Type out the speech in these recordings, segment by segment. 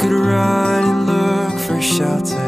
could run and look for shelter,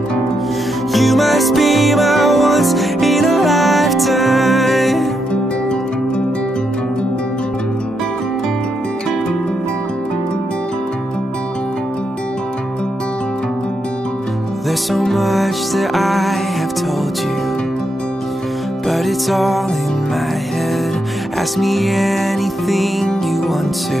but it's all in my head. Ask me anything you want to,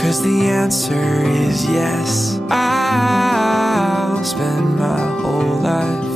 cause the answer is yes. I'll spend my whole life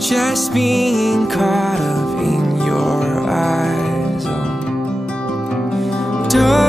just being caught up in your eyes. Oh. Don't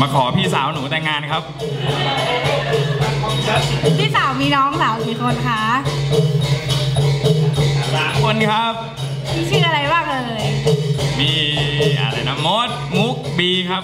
มาขอพี่สาวหนูแต่งงานครับ พี่สาวมีน้องสาวกี่คนคะสามคนครับพี่ชื่ออะไรบ้างเอ่ย มีอะไรนะมดมุกบีครับ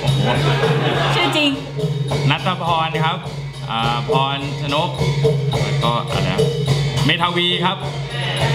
โอ้โหชื่อจริง นัทพรครับอ่าพรชนกแล้วก็อะไรนะเมทาวีครับ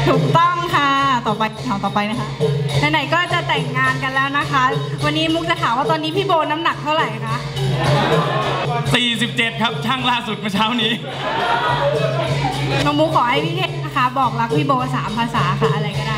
ถูกต้องค่ะ ต่อไปถามต่อไปนะคะไหนๆก็จะแต่งงานกันแล้วนะคะ วันนี้มุกจะถามว่าตอนนี้พี่โบน้ำหนักเท่าไหร่คะ47 ครับช่างล่าสุดเมื่อเช้านี้น้องมุกขอให้พี่เทพนะคะ บอกรักพี่โบสามภาษาค่ะอะไรก็ได้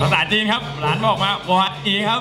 ภาษาจีนครับ หลานบอกมาวัดอีครับ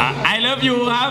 อะ I love you ครับ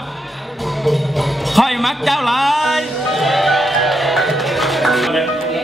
ค่อยมักเจ้าหลาย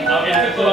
เอาเป็นตัว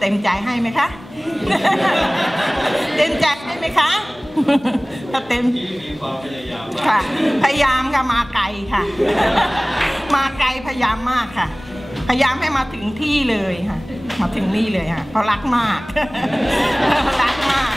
เต็มใจให้ไหมคะ เต็มใจให้ไหมคะ ถ้าเต็มค่ะ พยายามค่ะมาไกลค่ะ มาไกลพยายามมากค่ะ พยายามให้มาถึงที่เลยค่ะ มาถึงนี่เลยค่ะเพราะรักมากรักมาก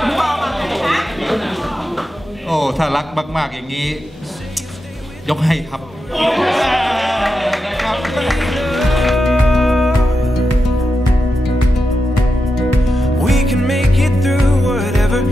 คุณพ่อมาไหนคะโอ้ถ้ารักมากๆอย่างนี้ ยกให้ครับ นะครับ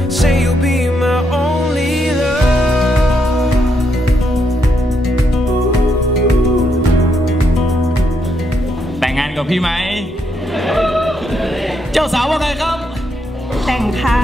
Say you'll be my only love. แต่งงานกับพี่ไหม เจ้าสาวว่าไงครับ แต่งค่ะ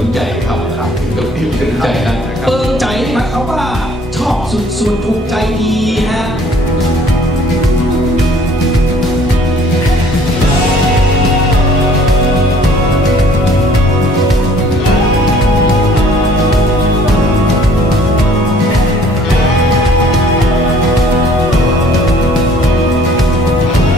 สนใจครับครับถึงกับพิมพ์ถึงใจนะปึงใจมาเขาว่าชอบสุดๆถูกใจดีฮะ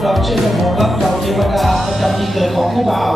พวกเราเชื่อกันหมดรับเราเทวดาประจำที่เกิดของผู้บ่าว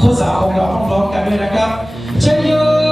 คู่สาวของเราต้องร้องกันด้วยนะครับเชยโย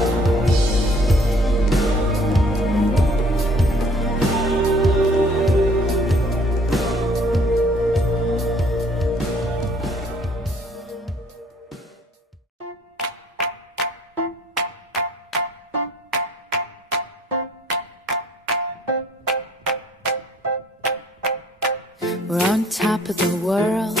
We're on top of the world.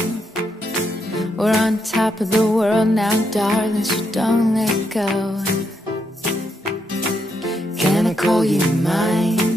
We're on top of the world now, darling, so don't let go. Can I call you mine?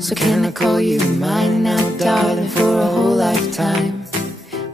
So can I call you mine now, darling, for a whole lifetime?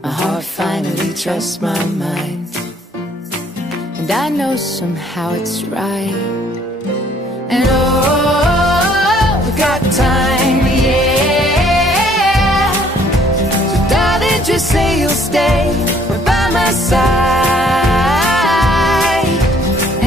My heart finally trusts my mind. And I know somehow it's right. And oh, you'll by my side.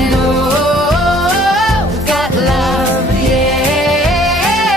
And oh, we got love, yeah.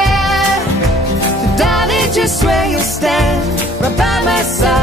So darling, just swear you'll stand right by my side.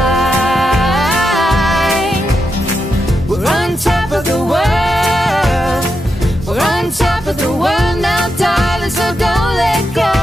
We're on top of the world. We're on top of the world now, darling, so don't let go.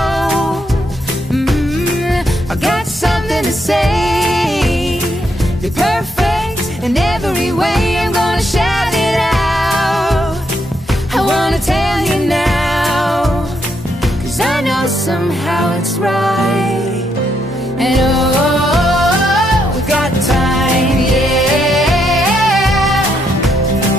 Mm, I got something to say.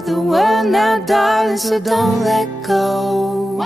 top of the world now, darling. So don't let go.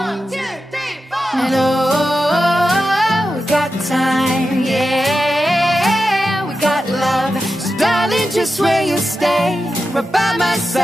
One, two, three, four. And oh, we got time, yeah. We got love. So darling, just swear you'll stay right by my side.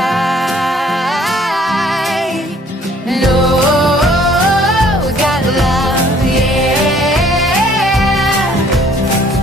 And oh, we got love, yeah.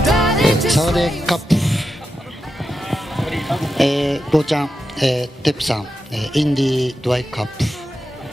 Darling, just サワデーカップ、えー、ゴーちゃん、えー、テップさん、 えー、インディードワイカップ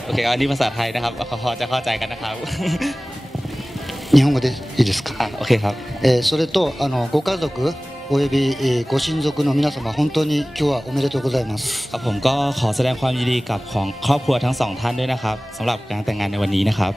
โอเคอันนี้ภาษาไทยนะครับพอจะเข้าใจกันนะครับ 日本語でいいですか、 อ่ะโอเคครับ えーそれとあのご家族および、えーご親族の皆様本当に今日はおめでとうございます ครับผมก็ขอแสดงความยินดีกับของครอบครัวทั้งสองท่านด้วยนะครับสำหรับการแต่งงานในวันนี้นะครับ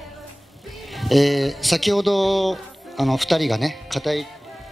えー先ほどあの2人がね固い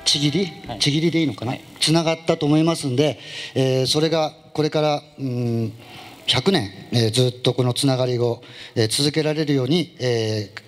ちぎり、ちぎりでいいのかな、つながったと思いますんで、えーそれが これからうん100年、えーずっとこのつながりを、えー続けられるように、えー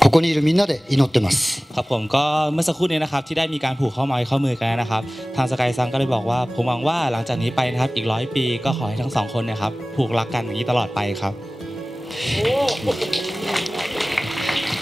ここにいるみんなで祈ってます ครับผมก็เมื่อสักครู่นี้นะครับที่ได้มีการผูกข้อไม้ข้อมือกันนะครับ ทางสกายซังก็เลยบอกว่าผมหวังว่าหลังจากนี้ไปนะครับอีกร้อยปีก็ขอให้ทั้งสองคนเนะครับผูกรักกันอย่างนี้ตลอดไปครับ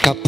カップ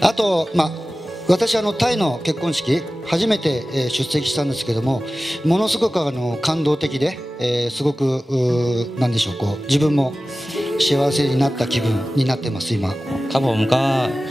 あとまあ 私あのタイの結婚式初めて、えー出席したんですけどもものすごくあの感動的で、えーすごくうーなんでしょうこう自分も幸せになった気分になってます今 ครับผมก็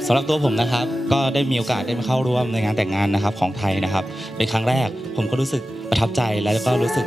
สำหรับตัวผมนะครับ ก็ได้มีโอกาสได้มาเข้าร่วมในงานแต่งงานนะครับของไทยนะครับเป็นครั้งแรก ผมก็รู้สึกประทับใจแล้วก็รู้สึก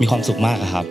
มีความสุขมากอะครับ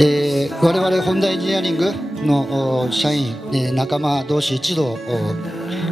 えー我々ホンダエンジニアリングのお社員、えー仲間同士一同お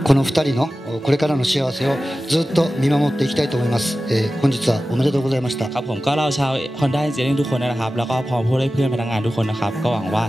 この2人のお これからの幸せをずっと見守っていきたいと思います、えー、本日はおめでとうございましたครับผมก็เราชาวคอนด้าเจเล่นทุกคนนะครับ แล้วก็พร้อมพูดให้เพื่อนพนักงานทุกคนนะครับ ก็หวังว่า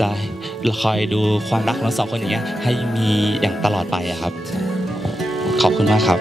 จะคอยดูความรักของสองคนอย่างเงี้ยให้มีอย่างตลอดไปครับ ขอบคุณมากครับ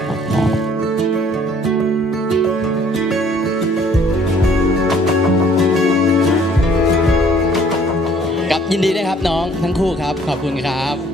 ยินดีด้วยครับน้องทั้งคู่ครับ ขอบคุณครับ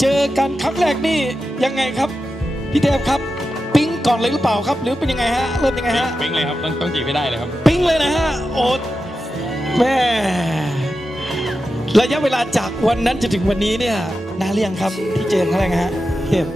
เจอกันครั้งแรกนี่ยังไงครับพี่เทพครับปิ๊งก่อนเลยหรือเปล่าครับ หรือเป็นยังไงฮะเริ่มยังไงฮะปิ๊งเลยครับต้องต้องจีบให้ได้เลยครับ ปิ๊งเลยนะฮะโอ้แม่ระยะเวลาจากวันนั้นจนถึงวันนี้เนี่ยนานหรือยังครับที่เจอกันครั้งแรกฮะเทพ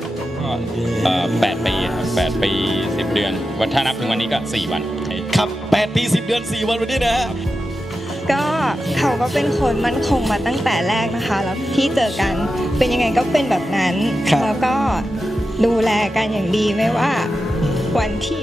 แปดปีครับแปดปีสิบเดือน วันถ้านับถึงวันนี้ก็สี่วัน ครับ8ปี10เดือน4วันวันนี้นะฮะ ก็เขาก็เป็นคนมั่นคงมาตั้งแต่แรกนะคะ แล้วที่เจอกันเป็นยังไงก็เป็นแบบนั้น ครับแล้วก็ดูแลกันอย่างดีไม่ว่า วันที่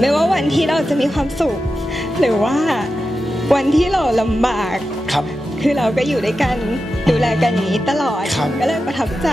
ไม่ว่าวันที่เราจะมีความสุข หรือว่าวันที่เราลำบาก ครับ คือเราก็อยู่ด้วยกันดูแลกันอย่างนี้ตลอดก็เลยประทับใจ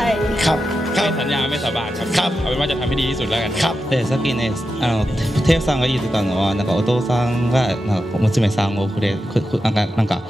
ครับไม่สัญญาไม่สาบานครับเอาเป็นว่าจะทำให้ดีที่สุดแล้วกัน でさっきねあのテイさんが言ってたのはなんかお父さんがなんか娘さんをくれくくなんかなんか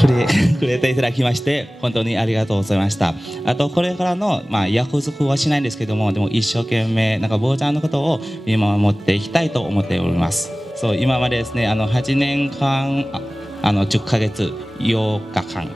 くれくれていただきまして本当にありがとうございましたあとこれからの、まあ、約束はしないんですけどもでも一生懸命なんか坊ちゃんのことを見守っていきたいと思っておりますそう今までですねあの8年間ああの10ヶ月8日間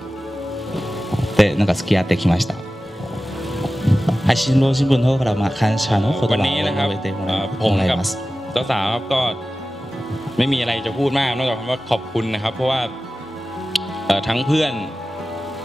でなんか付き合ってきましたはい、新郎新聞の方からまあ感謝の言葉を วันนี้นะครับ 述べても เอ่ ら อ い ผม もらい กับ ます เจ้าสาวครับก็ไม่มีอะไรจะพูดมากนอกจากคำว่าขอบคุณนะครับ เพราะว่าเอ่อทั้งเพื่อน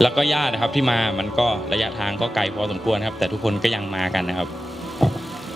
แล้วก็ญาตินะครับที่มามันก็ระยะทางก็ไกลพอสมควรครับ แต่ทุกคนก็ยังมากันนะครับ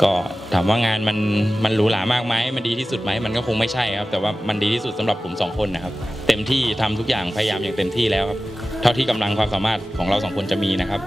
ก็ถามว่างานมันมันหรูหรามากไหมมันดีที่สุดไหมมันก็คงไม่ใช่ครับ แต่ว่ามันดีที่สุดสำหรับผมสองคนนะครับ เต็มที่ทำทุกอย่างพยายามอย่างเต็มที่แล้วครับ เท่าที่กำลังความสามารถของเราสองคนจะมีนะครับ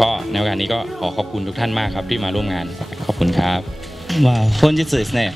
ก็ในโอกาสนี้ก็ขอขอบคุณทุกท่านมากครับที่มาร่วมงานขอบคุณครับ まあ本日ですね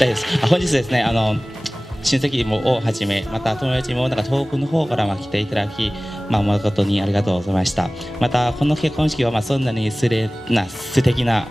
ですあ本日ですねあの親戚もをはじめまた友達もなんか遠くの方からまあ来ていただき、まあ、誠にありがとうございましたまたこの結婚式はまあそんなにすれな素敵な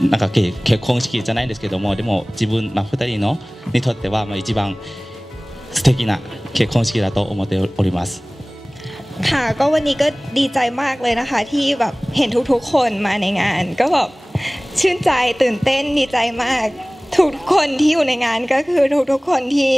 なんかけ結婚式じゃないんですけどもでも自分、まあ、2人のにとってはまあ一番 素敵な結婚式だと思っております ค่ะก็วันนี้ก็ดีใจมากเลยนะคะ ที่แบบเห็นทุกๆ คนมาในงาน ก็แบบชื่นใจตื่นเต้นดีใจมาก ทุกคนที่อยู่ในงานก็คือทุกๆ คนที่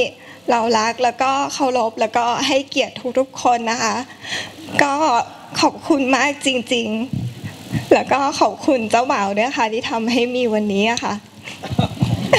เรารักแล้วก็เคารพแล้วก็ให้เกียรติทุกๆ คนนะคะ ก็ขอบคุณมากจริงๆ แล้วก็ขอบคุณเจ้าบ่าวด้วยค่ะที่ทำให้มีวันนี้อะค่ะ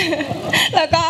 แล้วก็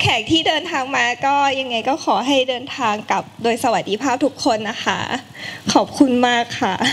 แขกที่เดินทางมาก็ยังไงก็ขอให้เดินทางกลับโดยสวัสดิภาพทุกคนนะคะ ขอบคุณมากค่ะ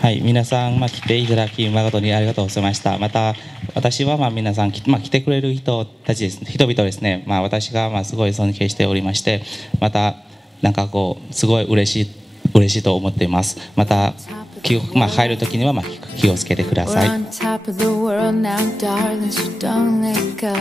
はい、皆さん、まあ、来ていただき誠にありがとうございました。また、私はまあ皆さん、きまあ、来てくれる人たちです、人々ですね、まあ、私がまあすごい尊敬しておりまして、また、なんかこう、すごい嬉しい、嬉しいと思っています。また、気をまあ、入る時にはまあ 気気をつけてくだ We're さい。 on top of the world now, darling, so don't let go.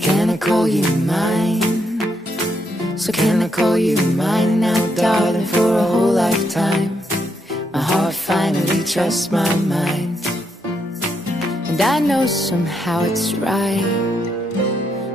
Can I call you mine? So can I call you mine now, darling, for a whole lifetime? My heart finally trusts my mind. And I know somehow it's right.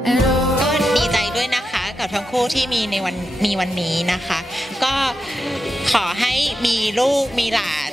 And ก็ดีใจด้วยนะคะกับทั้งคู่ที่มีในวันมีวันนี้นะคะ ก็ ขอให้มีลูกมีหลาน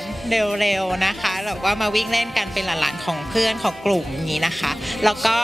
เร็วๆนะคะแบบว่ามาวิ่งเล่นกันเป็นหลานๆของเพื่อนของกลุ่มนี้นะคะ แล้วก็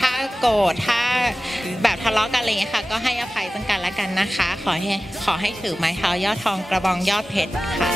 ถ้าโกรธถ้าแบบทะเลาะกันอะไรเงี้ยค่ะ ก็ให้อภัยซึ่งกันและกันนะคะ ขอให้ขอให้ถือไม้เท้ายอดทองกระบองยอดเพชรค่ะ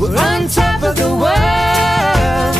We're on top of the world.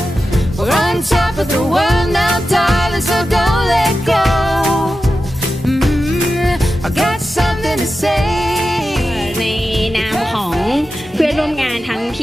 We're on top of the world now, darling, so don't let go.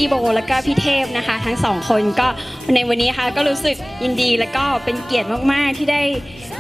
พี่โบแล้วก็พี่เทพนะคะ ทั้งสองคนก็ในวันนี้ค่ะก็รู้สึกยินดีแล้วก็เป็นเกียรติมากๆที่ได้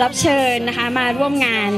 รับเชิญนะคะมาร่วมงาน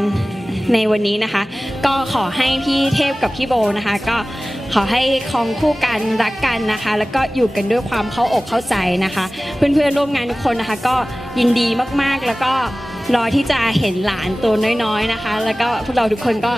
ในวันนี้นะคะ ก็ขอให้พี่เทพกับพี่โบนะคะ ก็ขอให้คองคู่กันรักกันนะคะ แล้วก็อยู่กันด้วยความเข้าอกเข้าใจนะคะ เพื่อนๆร่วมงานทุกคนนะคะ ก็ยินดีมากๆแล้วก็รอที่จะเห็นหลานตัวน้อยๆนะคะ แล้วก็พวกเราทุกคนก็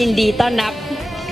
ยินดีต้อนรับ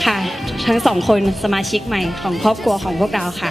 ค่ะ ทั้งสองคนสมาชิกใหม่ของครอบครัวของพวกเราค่ะ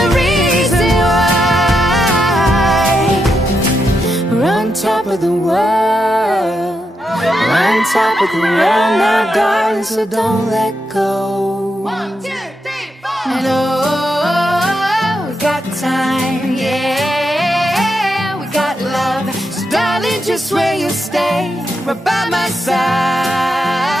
We're top of the world now, darling, so don't let go. One, two, three, four. And oh, we got time, yeah. We got love, so darling, just where you stay right by my side.